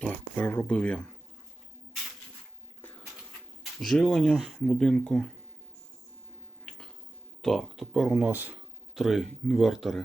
Так, переробив я живлення будинку. Так, тепер у нас три інвертори,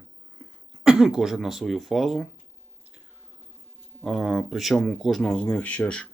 кожен на свою фазу. А, причому у кожного з них ще ж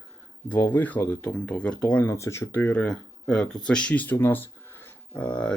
два виходи, тобто віртуально це 4, е, то це 6 у нас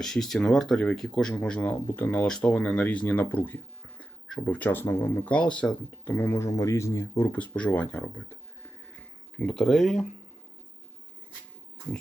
6 інверторів, які кожен може бути налаштований на різні напруги. Щоб вчасно вимикався, то ми можемо різні групи споживання робити. Батареї.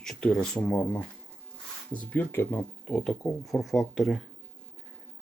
4 сумарно збірки. Одна отакого форфакторі.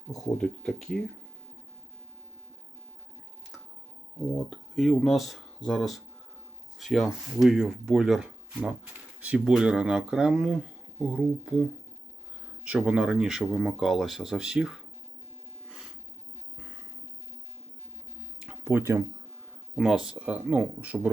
Виходить такі. От. І у нас зараз я вивів бойлер на всі бойлери на окрему групу, щоб вона раніше вимикалася за всіх. Потім у нас, е, ну, щоб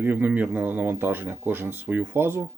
рівномірне навантаження, кожен свою фазу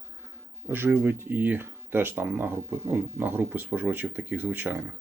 живить і теж там на групи, ну, на групи споживачів таких звичайних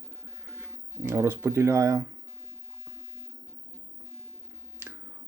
розподіляє.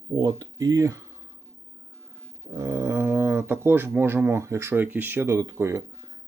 От, і е, також можемо, якщо якісь ще додаткові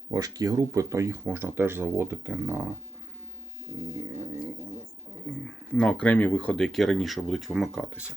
важкі групи, то їх можна теж заводити на, на окремі виходи, які раніше будуть вимикатися,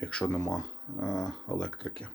якщо нема е, електрики.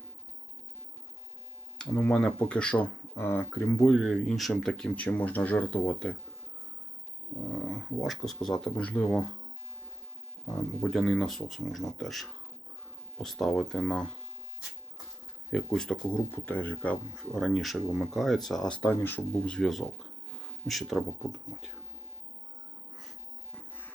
Ну, у мене поки що, е, крім бойлерів, іншим таким, чим можна жертвувати, е, важко сказати. Можливо, водяний насос можна теж поставити на якусь таку групу, теж, яка раніше вимикається, а останній, щоб був зв'язок. Ну, ще треба подумати.